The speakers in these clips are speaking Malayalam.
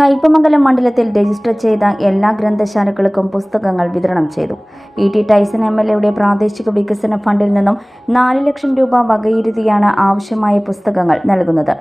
Kaipamangalam മണ്ഡലത്തിൽ രജിസ്റ്റർ ചെയ്ത എല്ലാ ഗ്രന്ഥശാലകൾക്കും പുസ്തകങ്ങൾ വിതരണം ചെയ്തു. E. T. Tyson M. L. എയുടെ പ്രാദേശിക വികസന ഫണ്ടിൽ നിന്നും നാല് ലക്ഷം രൂപ വകയിരുത്തിയാണ് ആവശ്യമായ പുസ്തകങ്ങൾ നൽകുന്നത്.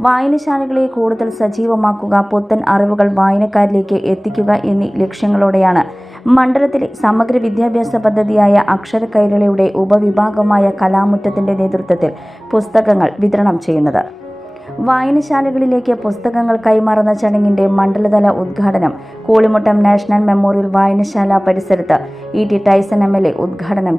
വായനശാലകളെ കൂടുതൽ സജീവമാക്കുക പുത്തൻ അറിവുകൾ വായനക്കാരിലേക്ക് എത്തിക്കുക എന്നീ ലക്ഷ്യങ്ങളോടെയാണ് മണ്ഡലത്തിലെ സമഗ്ര വിദ്യാഭ്യാസ പദ്ധതിയായ അക്ഷര കൈരളിയുടെ ഉപവിഭാഗമായ കലാമുറ്റത്തിന്റെ നേതൃത്വത്തിൽ പുസ്തകങ്ങൾ വിതരണം ചെയ്യുന്നത്. വായനശാലകളിലേക്ക് പുസ്തകങ്ങൾ കൈമാറുന്ന ചടങ്ങിന്റെ മണ്ഡലതല ഉദ്ഘാടനം കോളിമുട്ടം നാഷണൽ മെമ്മോറിയൽ വായനശാല പരിസരത്ത് E T Tyson M L A ഉദ്ഘാടനം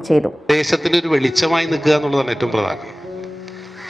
ചെയ്തു. ദേശത്തിന് ഒരു വെളിച്ചമായി നിൽക്കുക എന്നുള്ളതാണ് ഏറ്റവും പ്രധാനം.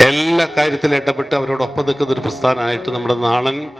എല്ലാ കാര്യത്തിലും ഇടപെട്ട് അവരോടൊപ്പം നിൽക്കുന്ന ഒരു പ്രസ്ഥാനമായിട്ട് നമ്മുടെ നാളൻ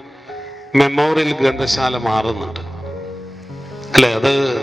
മെമ്മോറിയൽ ഗ്രന്ഥശാല മാറുന്നുണ്ട്. അല്ലെ? അത്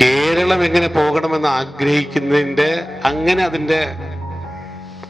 കേരളം എങ്ങനെ പോകണമെന്ന് ആഗ്രഹിക്കുന്നതിന്റെ അങ്ങനെ അതിന്റെ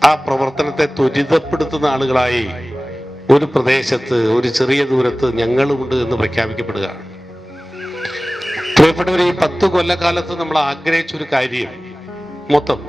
ആ പ്രവർത്തനത്തെ ത്വരിതപ്പെടുത്തുന്ന ആളുകളായി ഒരു പ്രദേശത്ത് ഒരു ചെറിയ ദൂരത്ത് ഞങ്ങളുമുണ്ട് എന്ന് പ്രഖ്യാപിക്കപ്പെടുകയാണ് പ്രിയപ്പെട്ടവർ ഈ പത്ത് കൊല്ലക്കാലത്ത് നമ്മൾ ആഗ്രഹിച്ച ഒരു കാര്യം മൊത്തം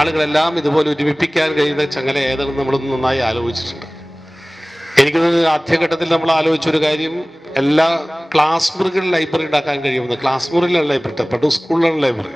ആളുകളെല്ലാം ഇതുപോലെ ഒരുമിപ്പിക്കാൻ കഴിയുന്ന ചങ്ങല ഏതെന്ന് നമ്മളൊന്ന് നന്നായി ആലോചിച്ചിട്ടുണ്ട്. എനിക്ക് ആദ്യഘട്ടത്തിൽ നമ്മൾ ആലോചിച്ച ഒരു കാര്യം എല്ലാ ക്ലാസ് മുറികളിൽ ലൈബ്രറി ഉണ്ടാക്കാൻ കഴിയുമെന്ന്. ക്ലാസ് മുറിയിലാണ് ലൈബ്രറി പണ്ട് സ്കൂളിലാണ് ലൈബ്രറി.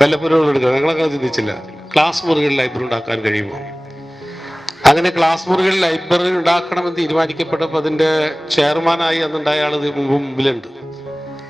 വല്ലപ്പോഴും എടുക്കുക ഞങ്ങളങ്ങനെ ചിന്തിച്ചില്ല. ക്ലാസ് മുറികളിൽ ലൈബ്രറി ഉണ്ടാക്കാൻ കഴിയുമോ? അങ്ങനെ ക്ലാസ് മുറികളിൽ ലൈബ്രറി ഉണ്ടാക്കണമെന്ന് തീരുമാനിക്കപ്പെട്ടപ്പോൾ അതിന്റെ ചെയർമാനായി അന്നുണ്ടായ ആൾ മുമ്പിലുണ്ട്.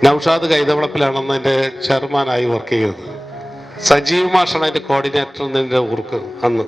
നൗഷാദ് കൈതവളപ്പിലാണെന്ന് അതിന്റെ ചെയർമാനായി വർക്ക് ചെയ്തത്. സജീവ് മാഷാണ് അതിന്റെ കോർഡിനേറ്റർ എന്നതിന്റെ ഓർക്ക് അന്ന്.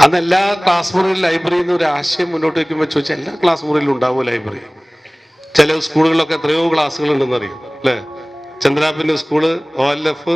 അന്ന് എല്ലാ ക്ലാസ് മുറിയിലും ലൈബ്രറിയിൽ നിന്ന് ഒരു ആശയം മുന്നോട്ട് വയ്ക്കുമ്പോൾ ചോദിച്ചാൽ എല്ലാ ക്ലാസ് മുറിയിലും ഉണ്ടാവുമോ ലൈബ്രറി ചില സ്കൂളുകളിലൊക്കെ എത്രയോ ക്ലാസ്സുകൾ ഉണ്ടെന്ന് അറിയും അല്ലേ? ചന്ദ്രാപ്പിന്റെ സ്കൂൾ ഒ എൽ എഫ്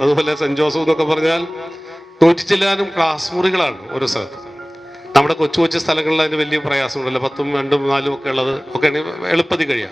അതുപോലെ സെന്റ് ജോസഫ് എന്നൊക്കെ പറഞ്ഞാൽ നൂറ്റി ക്ലാസ് മുറികളാണ് ഓരോ സ്ഥലത്ത്. നമ്മുടെ കൊച്ചു കൊച്ചു സ്ഥലങ്ങളിൽ അതിന് വലിയ പ്രയാസമുണ്ടല്ലോ. പത്തും രണ്ടും നാലും ഒക്കെ ഉള്ളത് ഒക്കെ എളുപ്പത്തിൽ കഴിയാം.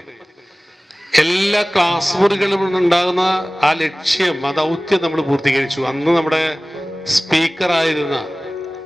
എല്ലാ ക്ലാസ് മുറികളും ഉണ്ടാകുന്ന ആ ലക്ഷ്യം ആ ദൗത്യം നമ്മൾ പൂർത്തീകരിച്ചു. അന്ന് നമ്മുടെ സ്പീക്കറായിരുന്ന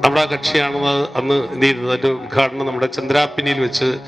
നമ്മുടെ കക്ഷിയാണെന്ന് അന്ന് എന്ത് ചെയ്തത്? അതിന്റെ ഉദ്ഘാടനം നമ്മുടെ ചന്ദ്രാപ്പിനിയിൽ വെച്ച്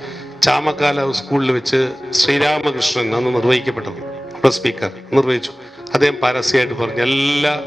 ചാമക്കാല സ്കൂളിൽ വെച്ച് ശ്രീരാമകൃഷ്ണൻ അന്ന് നിർവഹിക്കപ്പെട്ടത്. സ്പീക്കർ നിർവഹിച്ചു. അദ്ദേഹം പരസ്യമായിട്ട് പറഞ്ഞു എല്ലാ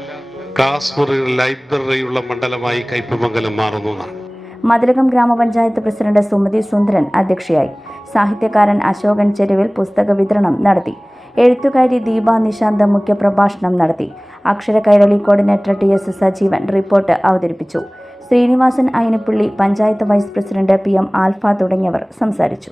ക്ലാസ് മുറി ലൈബ്രറിയുള്ള മണ്ഡലമായി കയ്പമംഗലം മാറുന്നു എന്നാണ്. മതിലകം ഗ്രാമപഞ്ചായത്ത് പ്രസിഡന്റ് സുമതി സുന്ദരൻ അധ്യക്ഷയായി. സാഹിത്യകാരൻ അശോകൻ ചെരുവിൽ പുസ്തക വിതരണം നടത്തി. എഴുത്തുകാരി ദീപ നിശാന്ത് മുഖ്യപ്രഭാഷണം നടത്തി. Akshara Kairali coordinator T S Sajeevan report അവതരിപ്പിച്ചു. Sreenivasan Ayinappally panchayat vice president P M Alpha തുടങ്ങിയവർ സംസാരിച്ചു.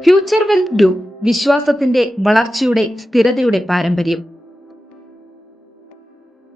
ഫ്യൂച്ചർ വെൽത്ത് ഗ്രൂപ്പ് വിശ്വാസത്തിന്റെ വളർച്ചയുടെ സ്ഥിരതയുടെ പാരമ്പര്യം.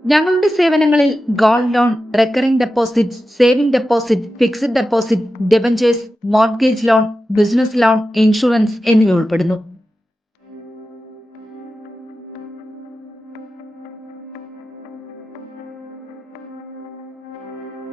ഞങ്ങളുടെ സേവനങ്ങളിൽ gold loan recurring deposit saving deposit fixed deposit debentures mortgage loan business loan insurance എന്നിവ ഉൾപ്പെടുന്നു.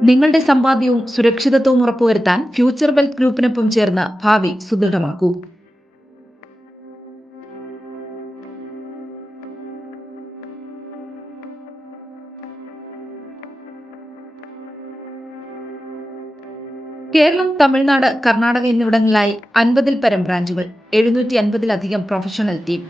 നിങ്ങളുടെ സമ്പാദ്യവും സുരക്ഷിതത്വവും ഉറപ്പുവരുത്താൻ ഫ്യൂച്ചർ വെൽത്ത് ഗ്രൂപ്പിനൊപ്പം ചേർന്ന് ഭാവി സുദൃഢമാക്കൂ. കേരളം തമിഴ്നാട് കർണാടക എന്നിവിടങ്ങളിലായി അൻപതിൽ പരം ബ്രാഞ്ചുകൾ എഴുന്നൂറ്റി അൻപതിലധികം പ്രൊഫഷണൽ ടീം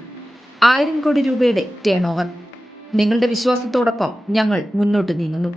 ആയിരം കോടി രൂപയുടെ ടേൺ ഓവർ നിങ്ങളുടെ വിശ്വാസത്തോടൊപ്പം ഞങ്ങൾ മുന്നോട്ട് നീങ്ങുന്നു.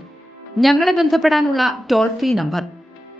ഞങ്ങളെ ബന്ധപ്പെടാനുള്ള ടോൾ ഫ്രീ നമ്പർ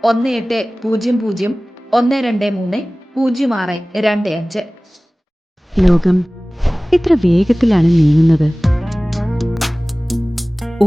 ഒന്ന് എട്ട് പൂജ്യം പൂജ്യം ഒന്ന് രണ്ട് മൂന്ന് പൂജ്യം ആറ് രണ്ട് അഞ്ച്. ലോകം എത്ര വേഗത്തിലാണ് നീങ്ങുന്നത്?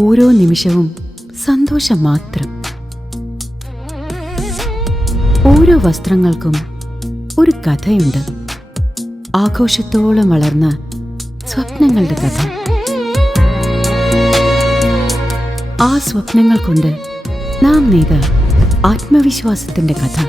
ഓരോ നിമിഷവും സന്തോഷം മാത്രം. ഓരോ വസ്ത്രങ്ങൾക്കും ഒരു കഥയുണ്ട്. ആഘോഷത്തോളം വളർന്ന സ്വപ്നങ്ങളുടെ കഥ. ആ സ്വപ്നങ്ങൾ കൊണ്ട് നാം നെയ്ത ആത്മവിശ്വാസത്തിന്റെ കഥ.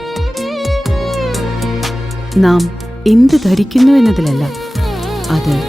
നാം എന്ത് ധരിക്കുന്നു എന്നതിലല്ല അത്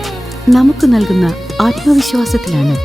നമുക്ക് നൽകുന്ന ആത്മവിശ്വാസത്തിലാണ്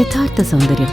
യഥാർത്ഥ സൗന്ദര്യം.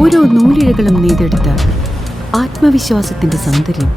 ഓരോ നൂലിഴകളും നെയ്തെടുത്ത ആത്മവിശ്വാസത്തിന്റെ സൗന്ദര്യം.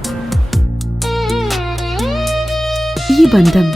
ഈ ബന്ധം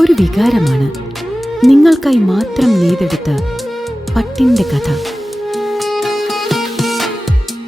ഒരു വികാരമാണ്. നിങ്ങൾക്കായി മാത്രം നെയ്തെടുത്ത പട്ടിന്റെ കഥ.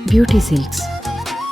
Beauty silks.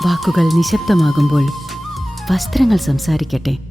വാക്കുകൾ നിശബ്ദമാകുമ്പോൾ വസ്ത്രങ്ങൾ സംസാരിക്കട്ടെ.